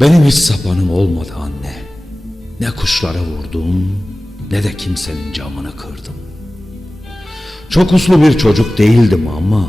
Benim hiç sapanım olmadı anne. Ne kuşlara vurdum ne de kimsenin camını kırdım. Çok uslu bir çocuk değildim ama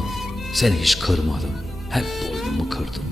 seni hiç kırmadım. Hep boynumu kırdım.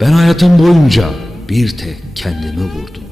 Ben hayatım boyunca bir tek kendimi vurdum.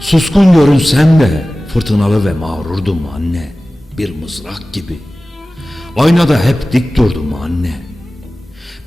Suskun görünsem de fırtınalı ve mağrurdum anne. Bir mızrak gibi. Aynada hep dik durdum anne.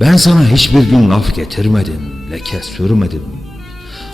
Ben sana hiçbir gün laf getirmedim, leke sürmedim.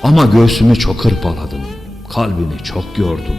Ama göğsümü çok hırpaladım, kalbini çok yordum.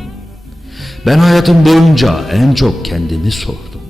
Ben hayatım boyunca en çok kendimi sordum.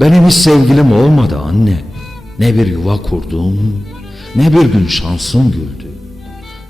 Benim hiç sevgilim olmadı anne. Ne bir yuva kurdum, ne bir gün şansım güldü.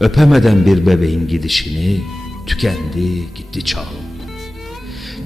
Öpemeden bir bebeğin gidişini tükendi gitti çağım.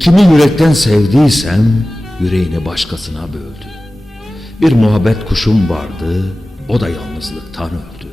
Kimi yürekten sevdiysem yüreğini başkasına böldü. Bir muhabbet kuşum vardı, o da yalnızlıktan öldü.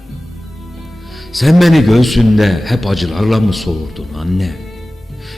Sen beni göğsünde hep acılarla mı soğurdun anne?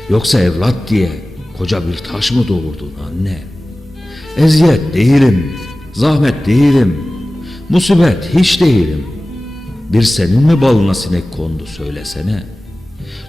Yoksa evlat diye koca bir taş mı doğurdun anne? Eziyet değilim, zahmet değilim, musibet hiç değilim. Bir senin mi balına sinek kondu söylesene.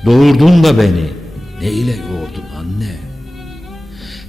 Doğurdun da beni, ne ile yoğurdun anne?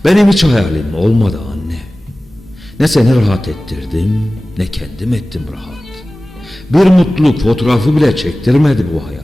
Benim hiç hayalim olmadı anne. Ne seni rahat ettirdim, ne kendim ettim rahat. Bir mutluluk fotoğrafı bile çektirmedi bu hayat.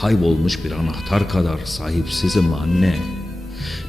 Kaybolmuş bir anahtar kadar sahipsizim anne.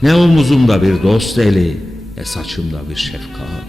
Ne omuzumda bir dost eli, ne saçımda bir şefkat.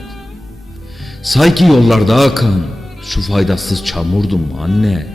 Say ki yollarda akan şu faydasız çamurdum anne.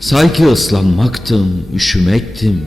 Say ki ıslanmaktım, üşümektim.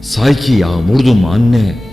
Say ki yağmurdum anne.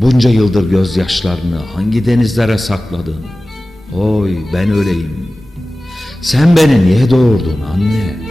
Bunca yıldır gözyaşlarını hangi denizlere sakladın? Oy ben öleyim. Sen beni niye doğurdun anne?